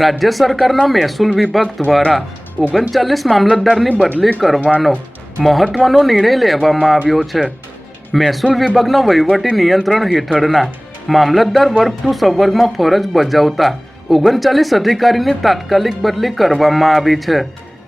રાજ્ય સરકારના મહેસૂલ વિભાગ દ્વારા ઓગણચાલીસ મામલતદારની બદલી કરવાનો મહત્વનો નિર્ણય લેવામાં આવ્યો છે. મહેસૂલ વિભાગના વહીવટી નિયંત્રણ હેઠળના મામલતદાર વર્ગ ટુ સંવર્ગમાં ફરજ બજાવતા ઓગણચાલીસ અધિકારીની તાત્કાલિક બદલી કરવામાં આવી છે,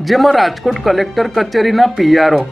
જેમાં રાજકોટ કલેક્ટર કચેરીના પીઆરઓ,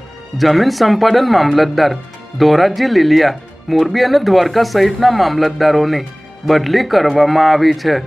જમીન સંપાદન મામલતદાર ધોરાજી લીલિયા, મોરબી અને દ્વારકા સહિતના મામલતદારોની બદલી કરવામાં આવી છે.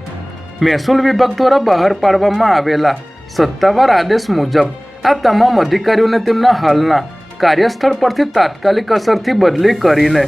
મહેસૂલ વિભાગ દ્વારા બહાર પાડવામાં આવેલા સત્તાવાર આદેશ મુજબ આ તમામ અધિકારીઓને તેમના હાલના કાર્યસ્થળ પરથી તાત્કાલિક અસરથી બદલી કરીને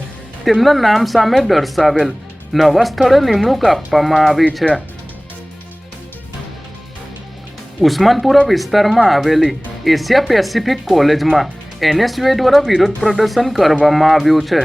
તેમના નામ સામે દર્શાવેલ નવા સ્થળે નિમણૂક આપવામાં આવી છે. ઉસ્માનપુરા વિસ્તારમાં આવેલી એશિયા પેસિફિક કોલેજમાં એનએસયુઆઈ દ્વારા વિરોધ પ્રદર્શન કરવામાં આવ્યું છે.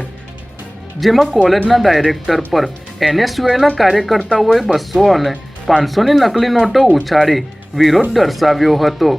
જેમાં કોલેજના ડાયરેક્ટર પર એનએસયુઆઈના કાર્યકર્તાઓએ બસો અને પાંચસોની નકલી નોટો ઉછાળી વિરોધ દર્શાવ્યો હતો.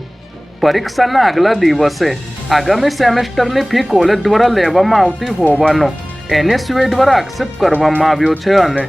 પરીક્ષાના આગલા દિવસે આગામી સેમેસ્ટરની ફી કોલેજ દ્વારા લેવામાં આવતી હોવાનો એનએસયુએ દ્વારા આક્ષેપ કરવામાં આવ્યો છે અને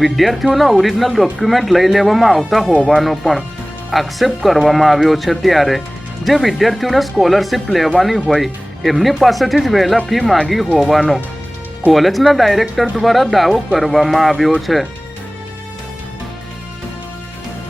વિદ્યાર્થીઓના ઓરિજિનલ ડોક્યુમેન્ટ લઈ લેવામાં આવતા હોવાનો પણ આક્ષેપ કરવામાં આવ્યો છે ત્યારે જે વિદ્યાર્થીઓને સ્કોલરશિપ લેવાની હોય એમની પાસેથી જ વહેલા ફી માંગી હોવાનો કોલેજના ડાયરેક્ટર દ્વારા દાવો કરવામાં આવ્યો છે.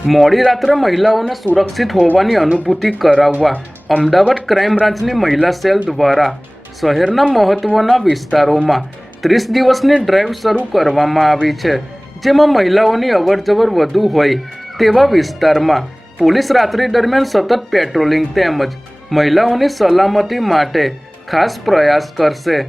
મોડી રાત્રે મહિલાઓને સુરક્ષિત હોવાની અનુભૂતિ કરાવવા અમદાવાદ ક્રાઇમ બ્રાન્ચની મહિલા સેલ દ્વારા શહેરના મહત્વના વિસ્તારોમાં ત્રીસ દિવસની ડ્રાઈવ શરૂ કરવામાં આવી છે, જેમાં મહિલાઓની અવરજવર વધુ હોય તેવા વિસ્તારમાં પોલીસ રાત્રિ દરમિયાન સતત પેટ્રોલિંગ તેમજ મહિલાઓની સલામતી માટે ખાસ પ્રયાસ કરશે.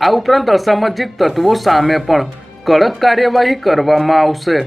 આ ઉપરાંત અસામાજિક તત્વો સામે પણ કડક કાર્યવાહી કરવામાં આવશે.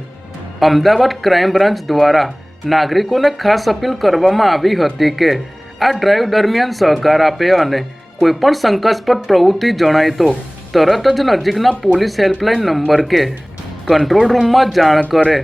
અમદાવાદ ક્રાઇમ બ્રાન્ચ દ્વારા નાગરિકોને ખાસ અપીલ કરવામાં આવી હતી કે આ ડ્રાઈવ દરમિયાન સહકાર આપે અને કોઈપણ શંકાસ્પદ પ્રવૃત્તિ જણાય તો તરત જ નજીકના પોલીસ હેલ્પલાઇન નંબર કે કંટ્રોલ રૂમમાં જાણ કરે.